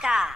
Chaka,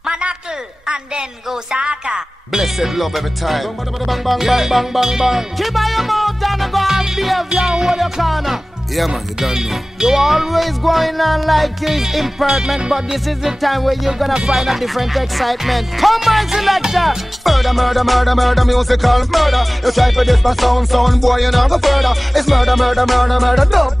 Manakl, and then go Saka. Blessed love every time. Bang, bang, bang, bang, bang, bang, bang. Keep on your mouth and go and behave your hold your corner. Yeah, man, you don't know. You always going on like it's impertinent, but this is the time where you're gonna find a different excitement. Come on, selector. Murder, murder, murder, murder, musical murder. You try for this, but sound, sound, boy, you not go further. It's murder, murder, murder, murder, dub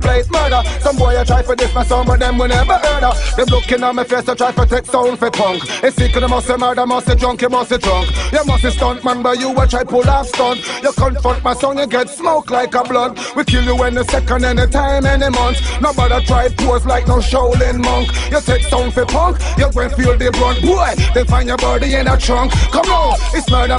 plate murder. Some boy, you try for this, but sound, but them we never heard of. Them looking at my face, to try for take sound for punk. It's sick, you must say murder, must say drunk, you must say drunk. You must say stunt, man, but you will try pull off stunt. You confront my song, you get smoke like a blood. We kill you any second, any time, any month. Nobody try pose like no Shaolin monk. You take sound for punk, you going feel the brunt. Boy, they find your body in a trunk. Come on, it's murder,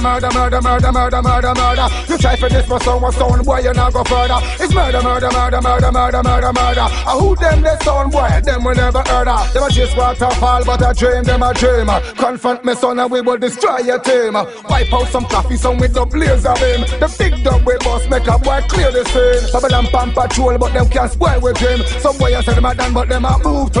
murder, murder, murder, murder, murder, murder. You try for this, but someone sound, boy, you not go further. It's murder, murder, murder, murder, murder, murder, murder. Uh, who them they sound, boy? Them we never heard of. Them a just waterfall, but a dream, them a dream. Confront me, son, and we will destroy your team. Wipe out some coffee, some with the blazer beam. The big dog we boss make a boy clear the scene. Babylon pan patrol, but them can't spoil with him. Some boy I them a done, but them a move too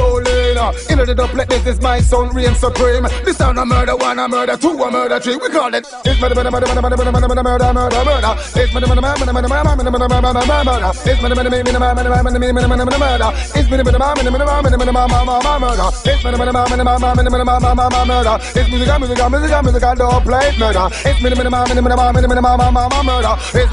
lean. In the dub plate, this is my son, reign supreme. This sound a murder, one a murder, two a murder, three. We call it. It's murder, murder, murder, murder, murder, murder, murder, murder, murder. It's murder, murder, murder, murder, murder, murder, murder, murder, murder, murder. It's murder, murder, murder, murder, murder, murder, murder, murder, murder, murder. It's murder, murder, murder, murder, murder, murder, murder, murder, murder. It's murder, murder, murder, murder, murder, murder, murder, murder, murder. It's music, music, music, music, don't play murder. It's murder, murder, murder, murder, murder, murder, murder, murder, murder. It's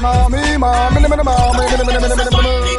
mommy, mommy, murder, murder, murder, murder, murder, murder,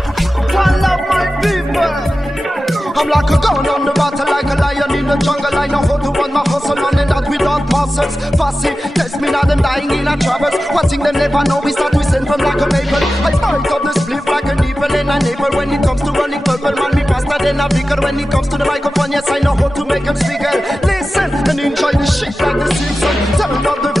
like a gun on the battle, like a lion in the jungle. I know how to run my hustle on and that without muscles. Fussy, test me now, them dying in a travels. One thing them never know is that we send from like a maple. I bite up the split like a nipple and a nipple. When it comes to running purple, man, me faster than a vicar. When it comes to the microphone, yes, I know how to make them speaker. Listen and enjoy the shit like the season. Turn up the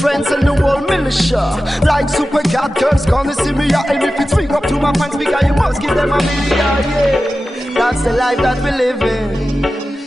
friends and the whole militia. Like Super Cat girls gonna see me, yeah. And if it's big up to my fans, bigger, you must give them a million, yeah. That's the life that we live in.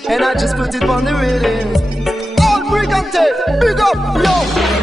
And I just put it on the rhythm. All brigante, big up, yo.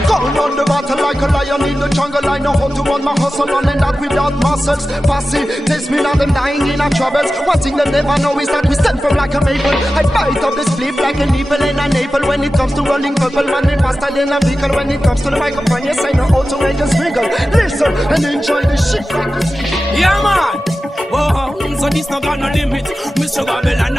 Going on the battle like a lion in the jungle. I know how to run my hustle on and that without muscles. Passy, test me now, them dying in our troubles. One thing they never know is that we stand firm like a maple. I bite up the split like a nipple and a navel. When it comes to running purple, man, me faster than a vehicle. When it comes to microphone, yes, I know how to make us wiggle. Listen and enjoy the shit a Yeah, man. Whoa, so this no got no limit. Mr. Babylon,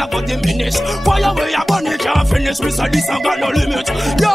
I got diminish. Fire way up on it, can't finish. Mr. This no got no limit. Yo,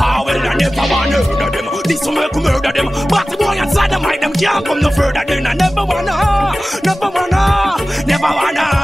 I will I never wanna murder them? This will make murder them. But the boy inside them, I them can't come no further. Then I never wanna, never wanna, never wanna.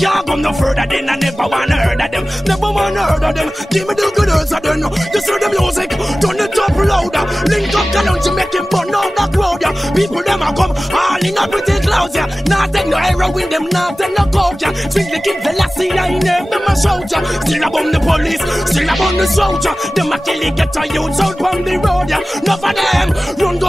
Can't come no further than I never wanna heard of them. Never wanna heard of them. Give me the good words of them. You see the music, turn it up louder. Link up the lunch, make him burn out the crowd, yeah. People them a come all in a pretty clouds, yeah. Not take no heroin, them not take no coke, yeah. Swing the kids, the lassie, I name them a soldier. Still about the police, still about the soldier. Them a kill it, get a youth out from the road, yeah. Enough of them, run go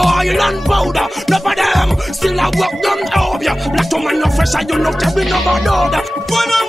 oil and powder. Enough of them, still a walk them over, yeah. Black woman no fresh, and you no carry no bad order. Put on!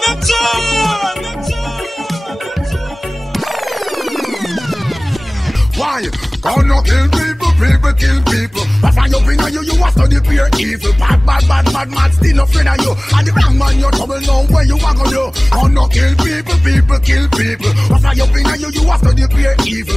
Why? Gonna kill people, people kill people. But find up in you, you want to pure evil. Bad, bad, bad, bad, man, still no afraid of you. And the wrong man, you trouble now where you want to do. Gonna kill people, people kill people. But find up in you, you want to pure evil.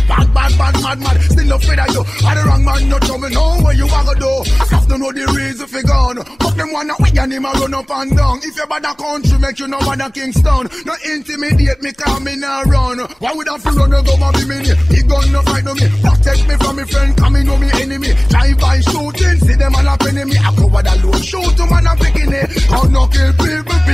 Bad, bad, mad, still no afraid of you. And the wrong man, you trouble now where you want to do. I have to know the reason for gone. But them wanna we and him a run up and down. If you bad a country, make you know bad a Kingston. No intimidate me, call me now run. Why would I feel run go and me? He gun no fight no me. Protect me from me friend, coming know me enemy. Drive by shooting, see them all up enemy. I go with a load, shoot them and I'm picking it. How no kill people,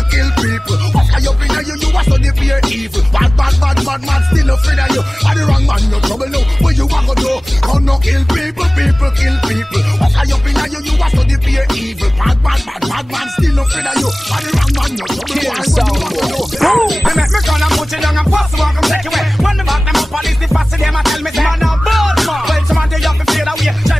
people kill people. What are you in you? You are so the fear evil. Bad, bad, bad, bad, man, still afraid of you. Are the wrong man, no trouble now. Where you want to do? How no kill people, people kill people. What are you in you? You are so the fear evil. Bad, bad, bad, bad, man, still afraid of you. Are the wrong man, no trouble now. Where you want to do? Boom! I make me gun and put it down and pass the walk and take away. When the back them up, police the fast them and tell me, man, I'm bad man. Well, some man they have to fade away. Try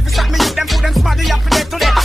to stop me, you them put them smart, they have to dead today.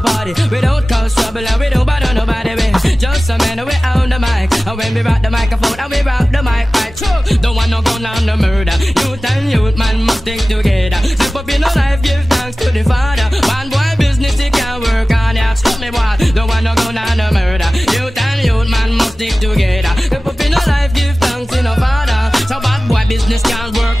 Party. We don't cause trouble and we don't bother nobody. We just a man, we own the mic. And when we rock the microphone and we rock the mic right through. Don't want no gun on the murder. Youth and youth, man, must stick together. Step up in the life, give thanks to the Father. One boy business, he can work on ya. Stop me, boy. Don't want no gun on the murder. Youth and youth, man, must stick together. Step up in the life, give thanks to the Father. So bad boy business can work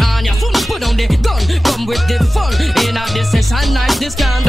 on ya. Soon put down the gun, come with the fun. In a this session, nice, this can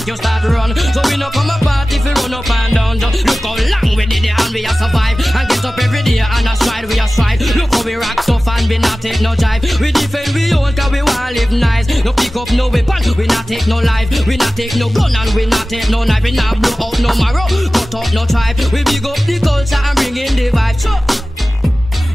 make you start run. So we no come apart if we run up and down. Just look how long we did it and we a survive. And get up every day and a stride, we a stride. Look how we rock tough and we not take no jive. We defend we own cause we want to live nice. No pick up no weapon, we not take no life. We not take no gun and we not take no knife. We not blow out no marrow, cut out no tribe. We big up the culture and bring in the vibe. So,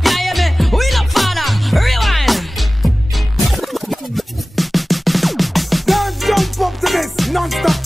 yeah, yeah, me. We look father. Rewind.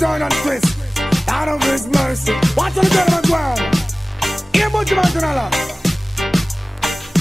Turn and twist. Out of his mercy. Watch on the gentleman go on. Here, Butch Mantonella.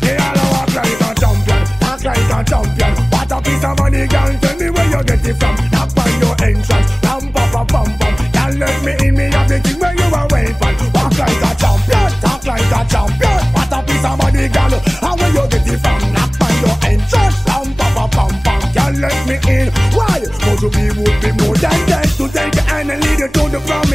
They all walk like a champion, walk like a champion. What a piece of money, girl. Tell me where you get it from. Knock on your entrance, ram pa pa pum pum. Girl, let me in, me have the thing where you are waiting. Walk like a champion, talk like a champion.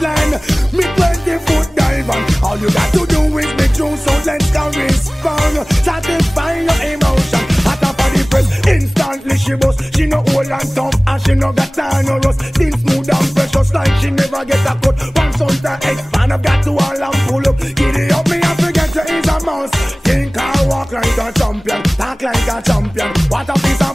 Land. Me 20 foot dive on. All you got to do is be true, so let's go respond. Satisfy your emotion. Hot up for the press, instantly she bust. She no old and tough, and she no got time no rust. Still smooth and precious like she never get a cut. Once on the expand, I've got to all and pull up. Giddy up, me I forget you is a mouse. Think I walk like a champion, talk like a champion. What a piece of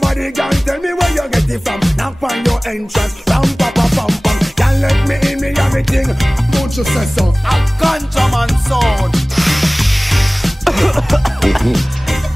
body, girl, tell me where you get it from. Knock on your entrance, ram thing. Don't you say so? A ganja man sound.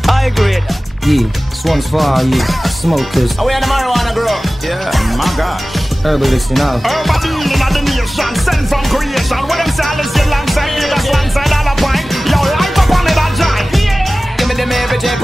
High grade. Yeah, this one's for all you smokers, Are we on the marijuana grow? Yeah, my gosh. herbalists, and all. Urban healing of the nation, sent from creation. What them say, let's get alongside, give us one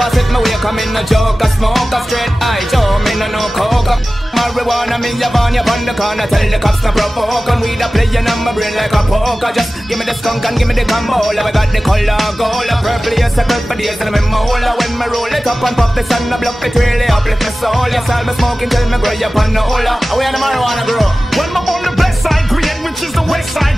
it my way. Come in no joke, a smoke, a straight eye. Joe, me no no coke. Marijuana, me a van, you on the corner. Tell the cops to provoke. And we the playing on my brain like a poker. Just give me the skunk and give me the cambola. We got the color gold, a purple, yes, a purple days. And I'm hole. When me roll it up and pop this and I block it really uplift my soul. Yes, I'll be smoking till me grow up on the. Are we on the marijuana grow? When my on the blessed side grade, which is the west side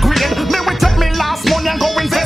grade, me we take me last money and go invest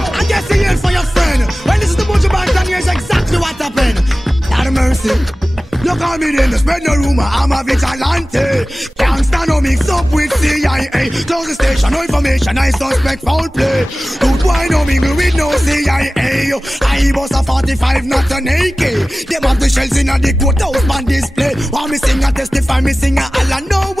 spread no rumor, I'm a vigilante. Can't stand no mix up with CIA. Close the station, no information, I suspect foul play. Good boy, no mingle with no CIA. I boss a 45, not an AK. Them have the shells in a the courthouse man display. While me sing and testify, me sing a all no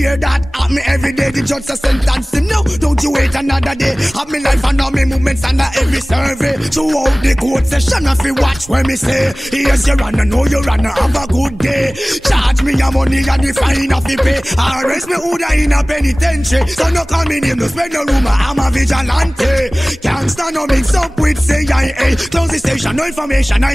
hear that happen every day. The judge a sentence him now. Don't you wait another day. Have me life and all me movements under every survey. Throughout the court session, if you watch where me say, yes, your honor, know your honor, have a good day. Charge me your money and the fine of the pay. Arrest me who in a penitentiary. So no me name, no spread no rumor, I'm a vigilante. Can't stand no mix up with CIA. Close the station, no information, I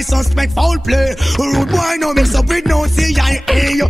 suspect foul play. Rude boy, no mix up with no CIA.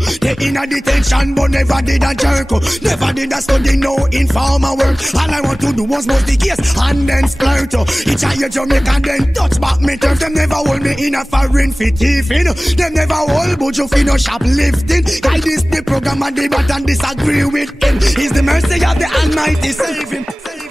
They in a detention, but never did a jerk. Never did a study, no informer work. All I want to do was most the case and then splurt. Each a year Jamaica, then touch back me turf. Them never hold me in a foreign fit thieving. Them never hold but you feel no shoplifting. Guide this the program and debate and disagree with him. Is the mercy of the Almighty save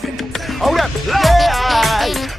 him. Oh yeah,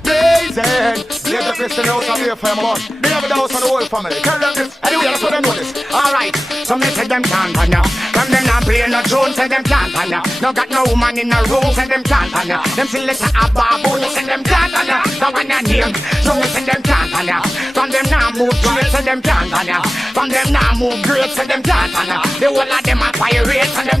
blazing. Leave the Christian house and here for your mom. Be have the house for the whole family. Tell them this. Anyway, that's what they know this. Alright, some me say them can't pan ya. Them them not play no tune, say them can't pan ya. No got no woman in a room, say them can't pan ya. Them still let a babu, say them can't pan ya. The one I name, some me say them can't pan ya. From them now move straight, say them can't pan ya. From them now move great, say them can't pan ya. The whole of them are pirate, say them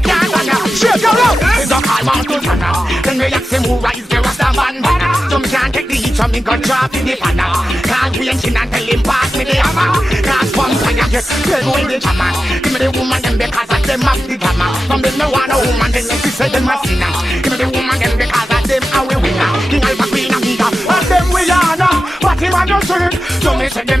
can't pan ya. Shit, go loud. It's a man to pan ya. Then we ask him who rise the rasta man banner. Some can't take the heat, so me got drop in the panna. Can't wait chin and tell him pass me the hammer. Cause fire get go in the jammer. Give me the woman them because of them have the glamour. Some them no want a woman, then they say them a sinner. Give me the woman them because of them a we winner. King Alpha Queen Omega, and them we honor. What him a just say? Me say them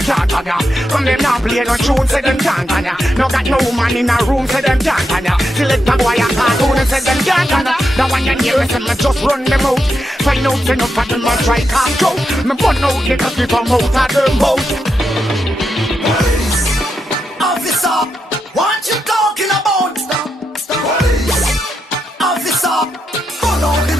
can't on ya. From them now play no tune, say them can't on ya. No got no woman in a room, say them can't on ya. Select a boy a cartoon, say them can't on ya. The one you hear, say me just run them out. Find out enough of them a try can't go. Me burn out cocky from out of them mouth.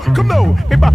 Come now, I-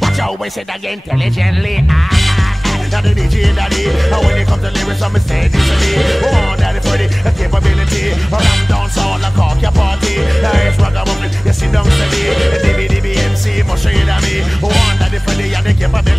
Watch out, we say that intelligently. Ah, ah, ah. Now the DJ daddy when it comes to lyrics I'm a steady steady Oh daddy for the capability Ram down sound like cock your party Now it's ragamuffin You sit down steady shade at me One daddy for the and the